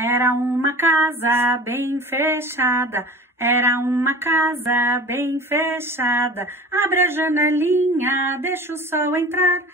Era uma casa bem fechada, era uma casa bem fechada. Abre a janelinha, deixa o sol entrar.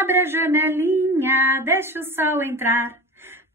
Abre a janelinha, deixa o sol entrar.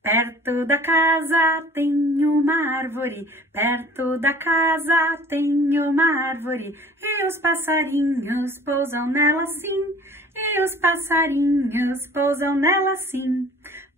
Perto da casa tem uma árvore, perto da casa tem uma árvore, e os passarinhos pousam nela sim, e os passarinhos pousam nela sim.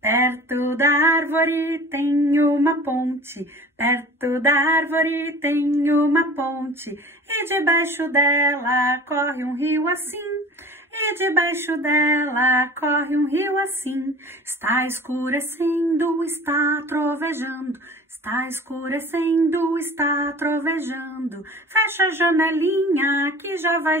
Perto da árvore tem uma ponte, perto da árvore tem uma ponte, e debaixo dela corre um rio assim, e debaixo dela corre um rio assim. Está escurecendo, está trovejando, está escurecendo, está trovejando. Fecha a janelinha que já vai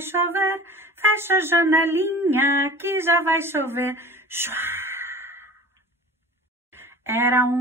chover, fecha a janelinha que já vai chover. Chua! Era um